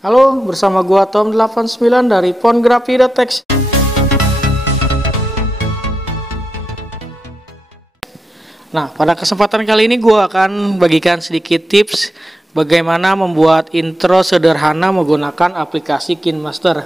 Halo, bersama gua Tom89 dari Pongrafi.text. Nah, pada kesempatan kali ini gua akan bagikan sedikit tips bagaimana membuat intro sederhana menggunakan aplikasi KineMaster.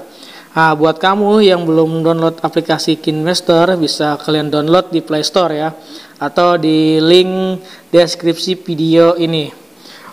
Nah, buat kamu yang belum download aplikasi KineMaster, bisa kalian download di Play Store ya, atau di link deskripsi video ini.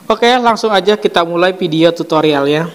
Oke, langsung aja kita mulai video tutorial ya.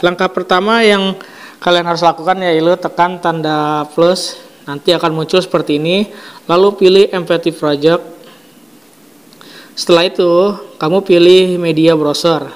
Langkah pertama yang kalian harus lakukan yaitu tekan tanda plus, nanti akan muncul seperti ini, lalu pilih MP3 Project. Setelah itu, kamu pilih media browser.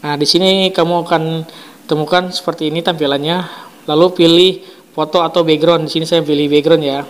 Nah, di sini kamu akan temukan seperti ini tampilannya. Lalu pilih foto atau background. Di sini saya pilih background ya.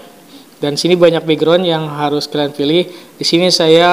Dan sini banyak background yang harus kalian pilih. Di sini saya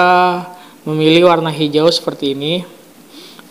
memilih warna hijau seperti ini.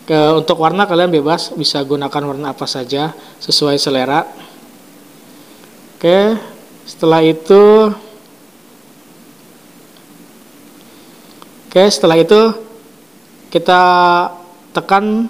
Untuk warna kalian bebas bisa gunakan warna apa saja sesuai selera. Oke, setelah itu Oke, setelah itu kita tekan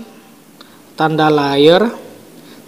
tanda layer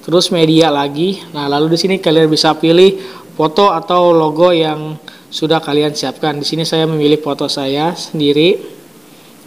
terus media lagi. Nah, lalu di sini kalian bisa pilih foto atau logo yang sudah kalian siapkan. Di sini saya memilih foto saya sendiri.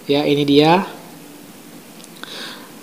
Ya, ini dia.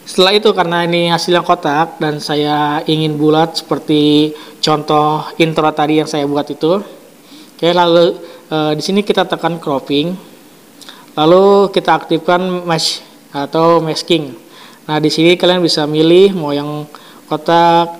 Setelah itu karena ini hasilnya kotak dan saya ingin bulat seperti contoh intro tadi yang saya buat itu. Oke, lalu e, di sini kita tekan cropping. Lalu kita aktifkan mesh atau masking. Nah, di sini kalian bisa milih mau yang kotak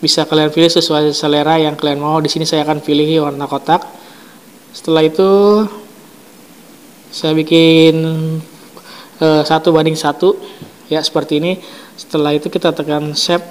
bisa kalian pilih sesuai selera yang kalian mau. Di sini saya akan pilih warna kotak. Setelah itu saya bikin satu banding satu ya seperti ini. Setelah itu kita tekan save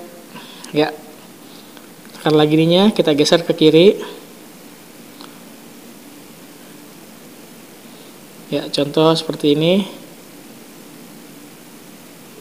ya tekan lagi ininya kita geser ke kiri. Ya contoh seperti ini.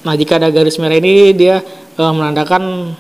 Nah, jika ada garis merah ini dia e, menandakan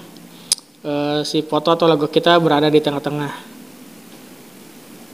e, si foto atau logo kita berada di tengah-tengah.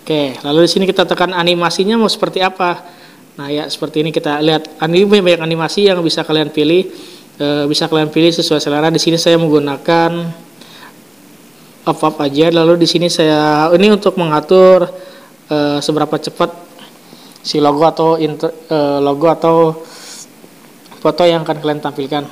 Oke, lalu di sini kita tekan animasinya mau seperti apa? Nah, ya seperti ini kita lihat. Ini banyak animasi yang bisa kalian pilih. E, bisa kalian pilih sesuai selera. Di sini saya menggunakan up-up aja. Lalu di sini saya ini untuk mengatur e, seberapa cepat si logo atau inter, e, logo atau foto yang akan kalian tampilkan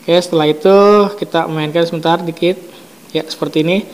oke setelah itu kita mainkan sebentar dikit ya seperti ini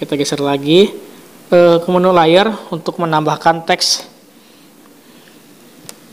kita geser lagi ke menu layar untuk menambahkan teks.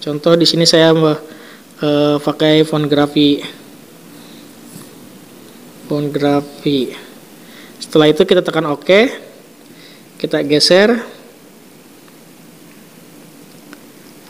Contoh di sini saya uh, pakai font grafi. Font grafi. Setelah itu kita tekan OK. Kita geser.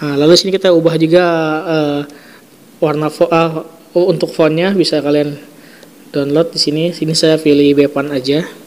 Nah, lalu sini kita ubah juga uh, warna fo uh, untuk fontnya. Bisa kalian download di sini. Sini saya pilih Bepan aja.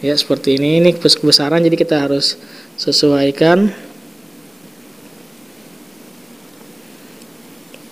Ya seperti ini. Ini kebesaran jadi kita harus sesuaikan.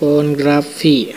Font grafi.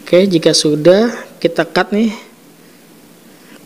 Oke, jika sudah kita cut nih.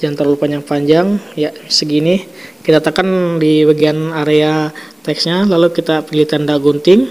Jangan terlalu panjang-panjang. Ya segini. Kita tekan di bagian area teksnya lalu kita pilih tanda gunting.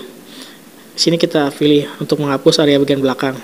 Sini kita pilih untuk menghapus area bagian belakang.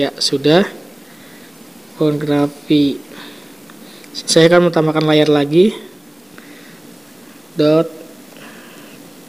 Ya sudah. Fotografi saya akan menambahkan layar lagi. Dot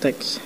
text.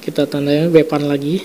Kita tandai bepan lagi.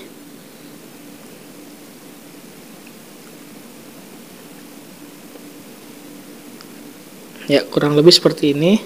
Ya kurang lebih seperti ini.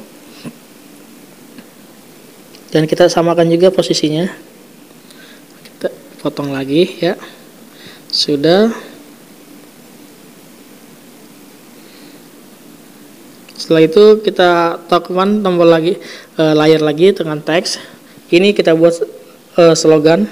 Dan kita samakan juga posisinya. Kita potong lagi ya. Sudah setelah itu kita tekan tombol lagi e, layar lagi dengan teks. Ini kita buat e, slogan.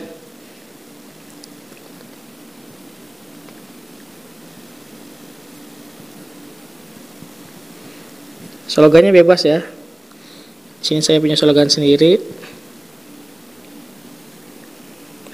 Slogannya bebas ya. Sini saya punya slogan sendiri.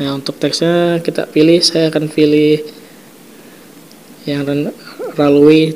Nah untuk teksnya kita pilih saya akan pilih yang railway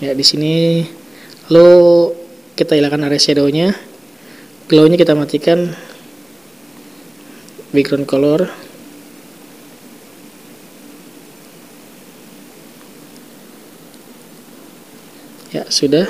ya di sini lo kita hilangkan area shadownya. Glownya kita matikan. Background color. Ya sudah.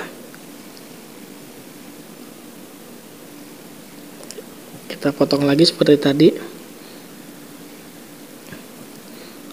Kita potong lagi seperti tadi.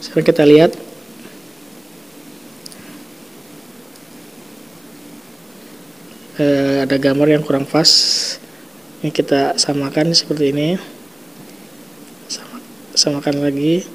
Sekarang kita lihat eh, ada gambar yang kurang pas. Ini kita samakan seperti ini. Sama, samakan lagi.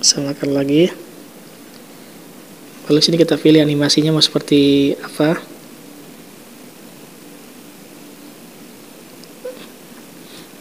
Samakan lagi. Lalu sini kita pilih animasinya mau seperti apa.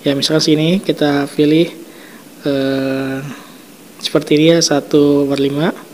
Ya misalkan sini kita pilih eh, seperti dia 1 per 5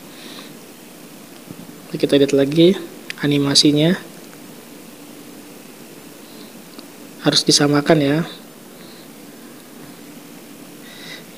kita lihat lagi animasinya. Harus disamakan ya.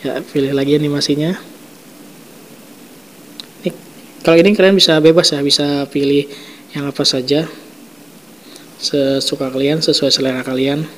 Ya pilih lagi animasinya. Ini, kalau ini kalian bisa bebas ya bisa pilih yang apa saja. Sesuka kalian sesuai selera kalian.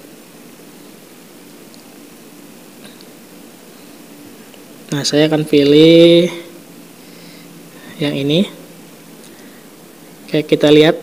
Nah, saya akan pilih yang ini. Oke, kita lihat.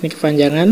Ini kepanjangan.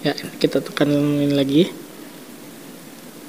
Ya, kita tekan ini lagi.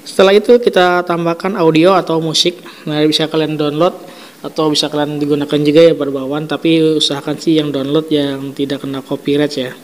Setelah itu kita tambahkan audio atau musik. Nah, bisa kalian download atau bisa kalian digunakan juga ya berbawaan tapi usahakan sih yang download yang tidak kena copyright ya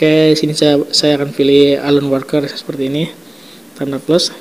oke sini saya, saya akan pilih Alan Walker seperti ini. Tanda plus.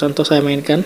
Contoh saya mainkan.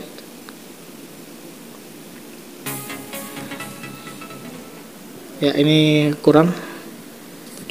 Ya ini kurang.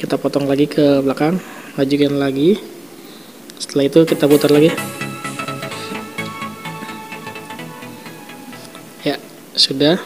Kita potong lagi ke belakang. Majukan lagi. Setelah itu kita putar lagi. Sudah.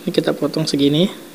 Ini kita potong segini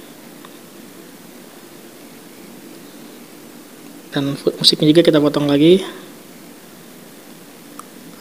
dan musiknya juga kita potong lagi.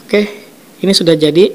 Oke ini sudah jadi.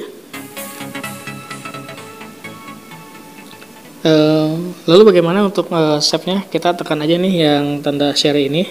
Uh, lalu bagaimana untuk uh, save-nya? Kita tekan aja nih yang tanda share ini.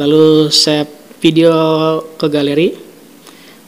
Lalu save video ke galeri.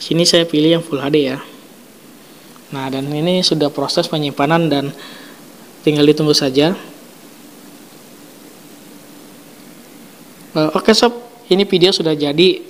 Sini saya pilih yang full HD ya. Nah, dan ini sudah proses penyimpanan dan tinggal ditunggu saja. Uh, Oke okay, sob, ini video sudah jadi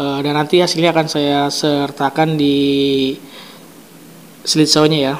uh, dan nanti hasilnya akan saya sertakan di slideshow-nya ya.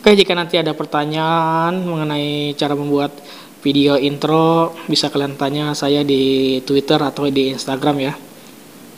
Oke, jika nanti ada pertanyaan mengenai cara membuat video intro, bisa kalian tanya saya di Twitter atau di Instagram ya.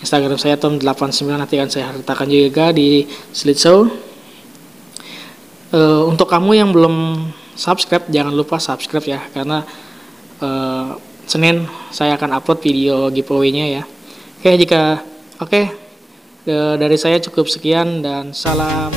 Instagram saya tom89 nanti akan saya sertakan juga di slideshow. Uh, untuk kamu yang belum subscribe jangan lupa subscribe ya karena uh, Senin saya akan upload video giveaway-nya ya. Oke jika oke okay, dari saya cukup sekian dan salam.